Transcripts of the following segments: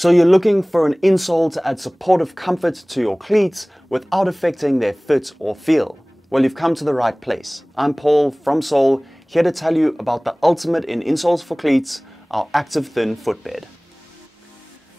So you're looking for an insole to add supportive comfort to your cleats without affecting their fit or feel. Well, you've come to the right place. I'm Paul from Sole, here to tell you about the ultimate in insoles for cleats, our Active Thin footbed.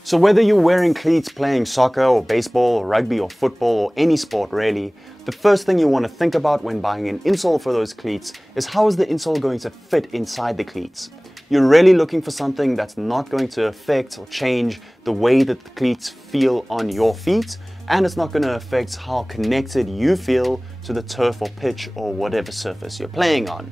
So whether you're wearing cleats playing soccer or baseball or rugby or football or any sport really, the first thing you want to think about when buying an insole for those cleats is how is the insole going to fit inside the cleats. You're really looking for something that's not going to affect or change the way that the cleats feel on your feet and it's not going to affect how connected you feel to the turf or pitch or whatever surface you're playing on.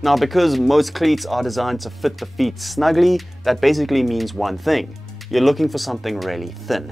Now because most cleats are designed to fit the feet snugly, that basically means one thing you're looking for something really thin.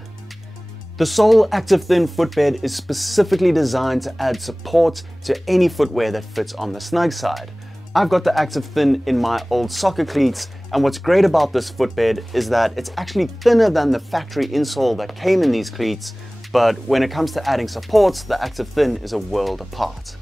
The Sole Active Thin footbed is specifically designed to add support to any footwear that fits on the snug side. I've got the Active Thin in my old soccer cleats and what's great about this footbed is that it's actually thinner than the factory insole that came in these cleats, but when it comes to adding supports, the Active Thin is a world apart.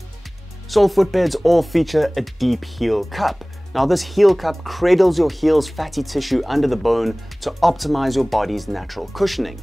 Sole footbeds all feature a deep heel cup, now this heel cup cradles your heel's fatty tissue under the bone to optimize your body's natural cushioning.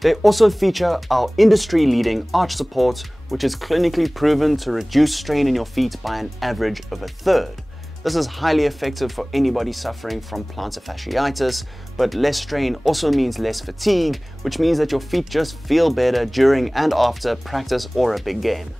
They also feature our industry-leading arch support, which is clinically proven to reduce strain in your feet by an average of a third. This is highly effective for anybody suffering from plantar fasciitis, but less strain also means less fatigue, which means that your feet just feel better during and after practice or a big game.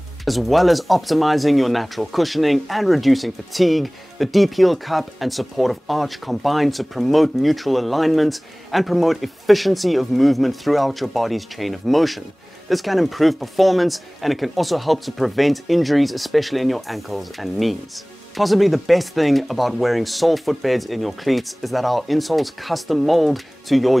As well as optimizing your natural cushioning and reducing fatigue, the deep heel cup and supportive arch combine to promote neutral alignment and promote efficiency of movement throughout your body's chain of motion. This can improve performance and it can also help to prevent injuries, especially in your ankles and knees. Possibly the best thing about wearing sole footbeds in your cleats is that our insoles custom mold to your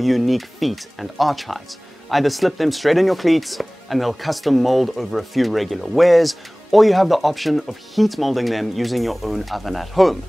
unique feet and arch height. Either slip them straight in your cleats and they'll custom mold over a few regular wears, or you have the option of heat molding them using your own oven at home.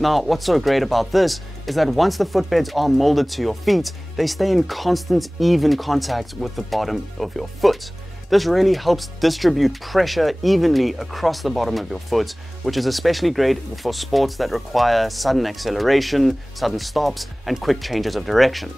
Now, what's so great about this is that once the footbeds are molded to your feet, they stay in constant, even contact with the bottom of your foot. This really helps distribute pressure evenly across the bottom of your foot, which is especially great for sports that require sudden acceleration, sudden stops, and quick changes of direction.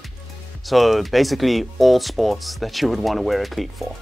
So basically all sports that you would want to wear a cleat for.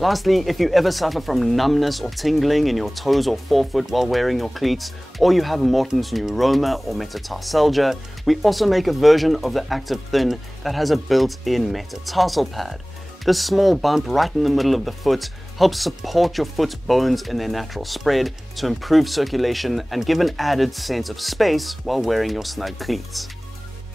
Lastly, if you ever suffer from numbness or tingling in your toes or forefoot while wearing your cleats, or you have Morton's neuroma or metatarsalgia, we also make a version of the Active Thin that has a built-in metatarsal pad. This small bump right in the middle of the foot helps support your foot's bones in their natural spread to improve circulation and give an added sense of space while wearing your snug cleats.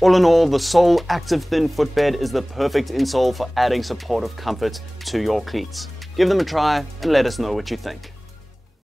All in all, the Sole Active Thin footbed is the perfect insole for adding supportive comfort to your cleats. Give them a try and let us know what you think.